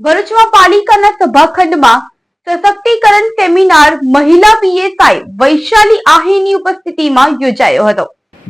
ભરૂચમાં પાલિકાના સભાખંડમાં સશક્તિકરણ સેમિનાર મહિલા પીએસઆઈ વૈશાલી આહીની ઉપસ્થિતિમાં યોજાયો હતો.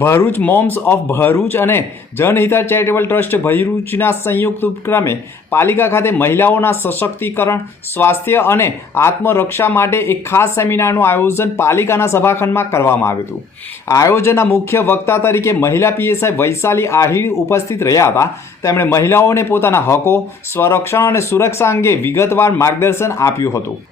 ભરૂચ મોમ્સ ઓફ ભરૂચ અને જનહિતા ચેરિટેબલ ટ્રસ્ટ ભરૂચના સંયુક્ત ઉપક્રમે પાલિકા ખાતે મહિલાઓના સશક્તિકરણ, સ્વાસ્થ્ય અને આત્મરક્ષા માટે એક ખાસ સેમિનારનું આયોજન પાલિકાના સભાખંડમાં કરવામાં આવ્યું હતું. આયોજનના મુખ્ય વક્તા તરીકે મહિલા પીએસઆઈ વૈશાલી આહિર ઉપસ્થિત રહ્યા હતા. તેમણે મહિલાઓને પોતાના હકો, સ્વરક્ષણ અને સુરક્ષા અંગે વિગતવાર માર્ગદર્શન આપ્યું હતું.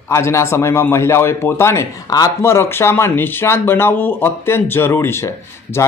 આજના સમયમાં મહિલાઓએ પોતાને આત્મરક્ષામાં નિષ્ણાંત બનાવવું અત્યંત જરૂરી છે.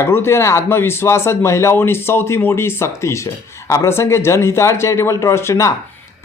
જાગૃતિ અને આત્મવિશ્વાસ જ મહિલાઓની સૌથી મોટી શક્તિ છે. આ પ્રસંગે જનહિતાર ચેરિટેબલ ટ્રસ્ટના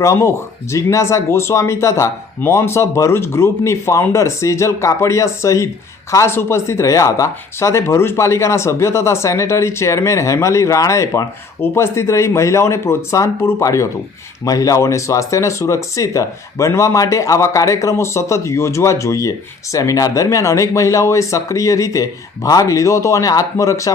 પ્રમુખ જિજ્ઞાસા ગોસ્વામી તથા મોમ્સ ઓફ ભરૂચ ગ્રુપની ફાઉન્ડર સેજલ કાપડિયા સહિત ખાસ ઉપસ્થિત રહ્યા હતા. સાથે ભરૂચ પાલિકાના સભ્યો તથા સેનેટરી ચેરમેન હેમાલી રાણાએ પણ ઉપસ્થિત રહી મહિલાઓને પ્રોત્સાહન પૂરું પાડ્યું હતું. મહિલાઓને સ્વાસ્થ્યને સુરક્ષિત બનવા માટે આવા કાર્યક્રમો સતત યોજવા જોઈએ. સેમિનાર દરમિયાન અનેક મહિલાઓએ સક્રિય રીતે ભાગ લીધો હતો અને આત્મરક્ષા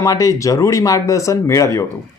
માટે જરૂરી માર્ગદર્શન મેળવ્યું હતું.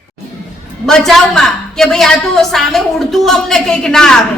બચાવમાં કે ભાઈ આ તો સામે ઉડતું અમને કંઈક ના આવે.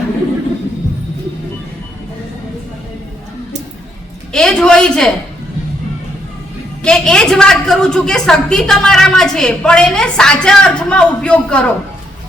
એ જ હોય છે. કે એ જ વાત કરું છું કે શક્તિ તમારામાં છે, પણ એને સાચા અર્થમાં ઉપયોગ કરો.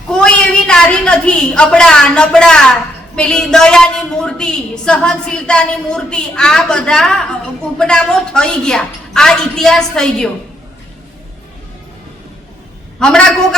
કોઈ એવી નારી નથી અબડા નબળા, પેલી દયાની મૂર્તિ, સહનશીલતાની મૂર્તિ, આ બધા ઉપનામો થઈ ગયા. આ ઇતિહાસ થઈ ગયો.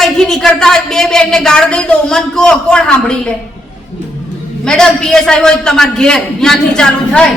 અહીંથી નીકળતા બે બેન ને ગાળ દઈ દો, મન કહો, કોણ સાંભળી લે? મેડમ, પીએસઆઈ હોય તમારા ઘેર, ત્યાંથી ચાલુ થાય.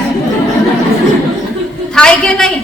થાય કે નહીં?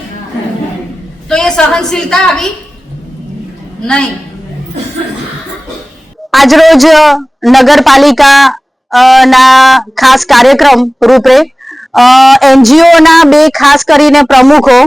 તો એ સહનશીલતા આવી? નહીં. આજરોજ નગરપાલિકા ના ખાસ કાર્યક્રમ રૂપે એનજીઓ ના બે ખાસ કરીને પ્રમુખો,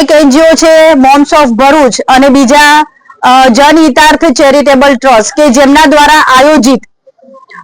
એક એનજીઓ છે મોમ્સ ઓફ ભરૂચ અને બીજા જનહિતાર્થ ચેરિટેબલ ટ્રસ્ટ કે જેમના દ્વારા આયોજિત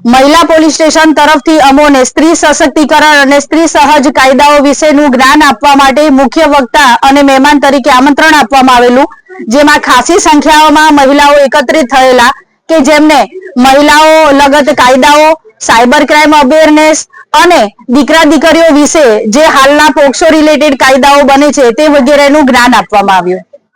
મહિલા પોલીસ સ્ટેશન તરફથી અમોને સ્ત્રી સશક્તિકરણ અને સ્ત્રી સહજ કાયદાઓ વિશેનું જ્ઞાન આપવા માટે મુખ્ય વક્તા અને મહેમાન તરીકે આમંત્રણ આપવામાં આવેલું, જેમાં ખાસી સંખ્યાઓમાં મહિલાઓ એકત્રિત થયેલા કે જેમને મહિલાઓ લગત કાયદાઓ, સાયબર ક્રાઇમ અવેરનેસ અને દીકરા દીકરીઓ વિશે જે હાલના પોક્સો રિલેટેડ કાયદાઓ બને છે તે વગેરેનું જ્ઞાન આપવામાં આવ્યું.